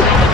Woo!